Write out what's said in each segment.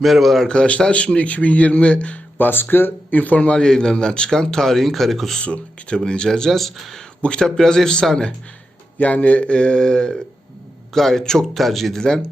Merhabalar arkadaşlar. Şimdi 2020 baskı informal yayınlarından çıkan Tarihin Kara Kutusu kitabını inceleyeceğiz. Bu kitap biraz efsane. Yani e, gayet çok tercih edilen,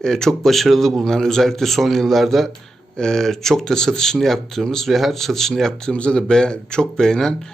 e, çok başarılı bulunan, özellikle son yıllarda e, çok da satışını yaptığımız ve her satışını yaptığımızda da be- çok beğenen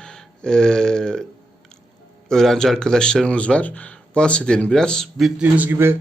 e, öğrenci arkadaşlarımız var. Bahsedelim biraz. Bildiğiniz gibi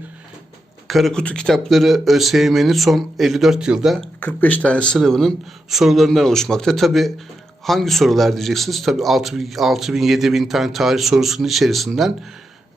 Kara Kutu kitapları ÖSYM'nin son 54 yılda 45 tane sınavının sorularından oluşmakta. Tabi hangi sorular diyeceksiniz? Tabi 6000, 6000 7000 tane tarih sorusunun içerisinden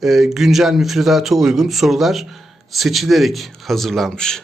e, güncel müfredata uygun sorular seçilerek hazırlanmış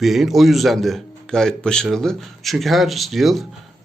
bir yayın. O yüzden de gayet başarılı. Çünkü her yıl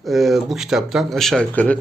e, bu kitaptan aşağı yukarı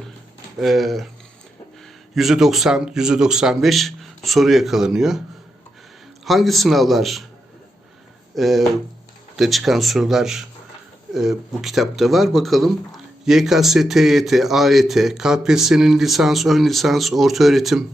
e, %90, %95 soru yakalanıyor. Hangi sınavlar e, da çıkan sorular e, bu kitapta var? Bakalım. YKS, TYT, AYT, KPSS'nin lisans, ön lisans, orta öğretim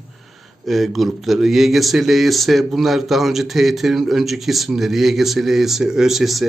e, grupları, YGS, LYS bunlar daha önce TYT'nin önceki isimleri, YGS, LYS, ÖSS,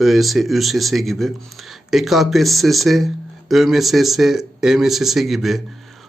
ÖS, ÜSS gibi. E EKPSS, ÖMSS, EMSS gibi.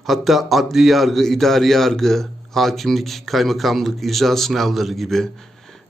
Hatta adli yargı, idari yargı, hakimlik, kaymakamlık, icra sınavları gibi.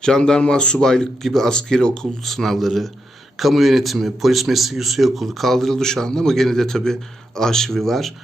Jandarma subaylık gibi askeri okul sınavları, kamu yönetimi, polis meslek yüksek okulu kaldırıldı şu anda ama gene de tabi arşivi var.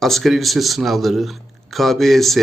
Asgari lise sınavları, KBS,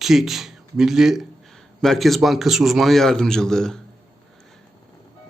KİK, Milli Merkez Bankası uzman yardımcılığı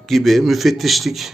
gibi müfettişlik,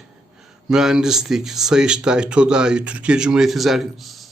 mühendislik, Sayıştay, TODAİ, Türkiye Cumhuriyeti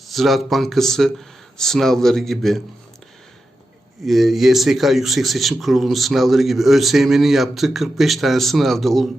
Ziraat Bankası sınavları gibi YSK Yüksek Seçim Kurulu'nun sınavları gibi ÖSYM'nin yaptığı 45 tane sınavda ol-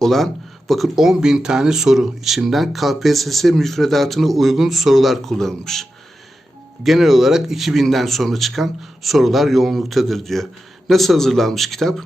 olan bakın 10 bin tane soru içinden KPSS müfredatına uygun sorular kullanılmış. Genel olarak 2000'den sonra çıkan sorular yoğunluktadır diyor. Nasıl hazırlanmış kitap?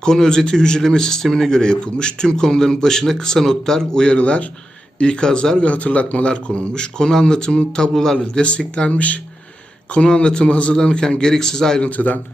Konu özeti hücreleme sistemine göre yapılmış. Tüm konuların başına kısa notlar, uyarılar, ikazlar ve hatırlatmalar konulmuş. Konu anlatımı tablolarla desteklenmiş. Konu anlatımı hazırlanırken gereksiz ayrıntıdan,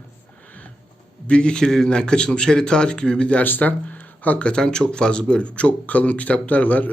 bilgi kirliliğinden kaçınılmış. Hele tarih gibi bir dersten hakikaten çok fazla böyle çok kalın kitaplar var.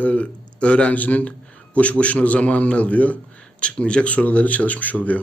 Öğrencinin boşu boşuna zamanını alıyor. Çıkmayacak soruları çalışmış oluyor.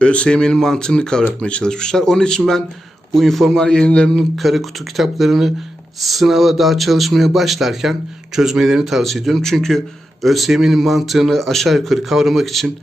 ÖSYM'nin mantığını kavratmaya çalışmışlar. Onun için ben bu informal yayınlarının kara kutu kitaplarını sınava daha çalışmaya başlarken çözmelerini tavsiye ediyorum. Çünkü ÖSYM'nin mantığını aşağı yukarı kavramak için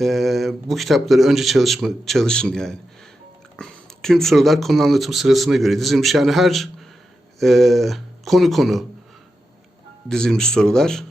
e, bu kitapları önce çalışma çalışın yani. Tüm sorular konu anlatım sırasına göre dizilmiş. Yani her e, konu konu dizilmiş sorular.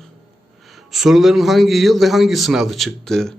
Soruların hangi yıl ve hangi sınavda çıktığı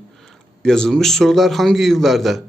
yazılmış. Sorular hangi yıllarda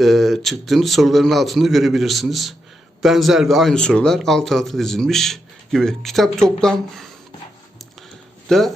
e, çıktığını soruların altında görebilirsiniz. Benzer ve aynı sorular alt alta dizilmiş gibi. Kitap toplam da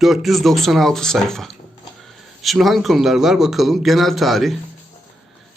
496 sayfa. Şimdi hangi konular var bakalım. Genel tarih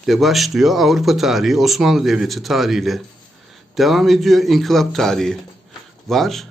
ile başlıyor. Avrupa tarihi, Osmanlı Devleti tarihiyle devam ediyor. İnkılap tarihi var.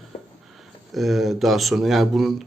Ee, daha sonra yani bunun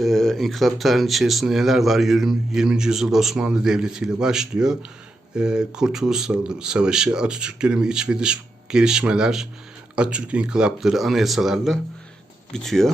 e, inkılap tarihinin içerisinde neler var? 20. 20. yüzyılda Osmanlı Devleti ile başlıyor. E, Kurtuluş Savaşı, Atatürk dönemi iç ve dış gelişmeler, Atatürk inkılapları anayasalarla bitiyor.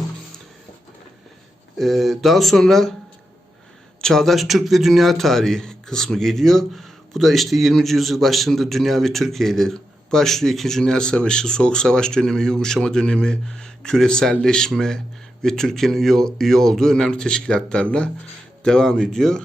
E, daha sonra Çağdaş Türk ve Dünya Tarihi kısmı geliyor. Bu da işte 20. yüzyıl başlarında dünya ve Türkiye ile başlıyor. İkinci Dünya Savaşı, Soğuk Savaş dönemi, yumuşama dönemi, küreselleşme ve Türkiye'nin üye, olduğu önemli teşkilatlarla devam ediyor.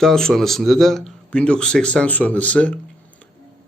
Daha sonrasında da 1980 sonrası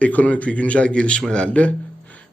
ekonomik ve güncel gelişmelerle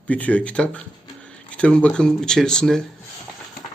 bitiyor kitap. Kitabın bakın içerisine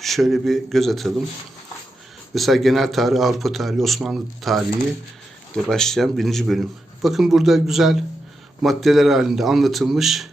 şöyle bir göz atalım. Mesela genel tarih, Avrupa tarihi, Osmanlı tarihi ile başlayan birinci bölüm. Bakın burada güzel maddeler halinde anlatılmış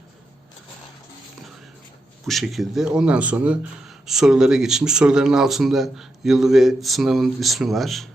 bu şekilde. Ondan sonra sorulara geçilmiş. Soruların altında yılı ve sınavın ismi var.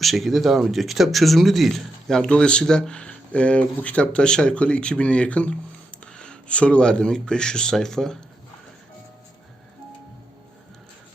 Bu şekilde devam ediyor. Kitap çözümlü değil. Yani dolayısıyla e, bu kitapta aşağı yukarı 2000'e yakın soru var demek. 500 sayfa.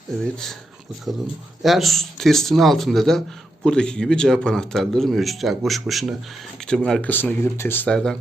Evet. Bakalım. Eğer testin altında da buradaki gibi cevap anahtarları mevcut. Yani boş boşuna kitabın arkasına gidip testlerden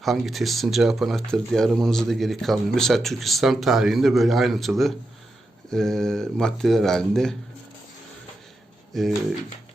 hangi testin cevap anahtarı diye aramanıza da gerek kalmıyor. Mesela Türk İslam tarihinde böyle ayrıntılı e, maddeler halinde e,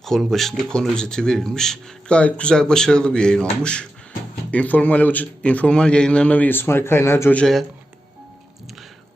konu başında konu özeti verilmiş. Gayet güzel, başarılı bir yayın olmuş. Informal, informal yayınlarına ve İsmail Kaynarca Hoca'ya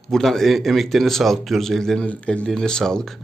buradan e- emeklerine sağlık diyoruz. Ellerine, ellerine sağlık.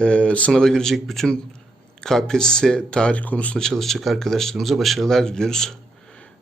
E, sınava girecek bütün KPSS tarih konusunda çalışacak arkadaşlarımıza başarılar diliyoruz.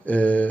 E,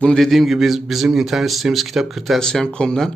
bunu dediğim gibi biz- bizim internet sitemiz kitapkırtasiye.com'dan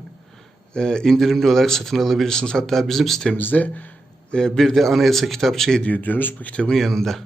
e, indirimli olarak satın alabilirsiniz. Hatta bizim sitemizde e, bir de anayasa kitapçı hediye ediyoruz bu kitabın yanında.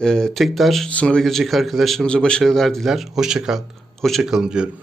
E, tekrar sınava girecek arkadaşlarımıza başarılar diler. Hoşça kal. Hoşça kalın diyorum.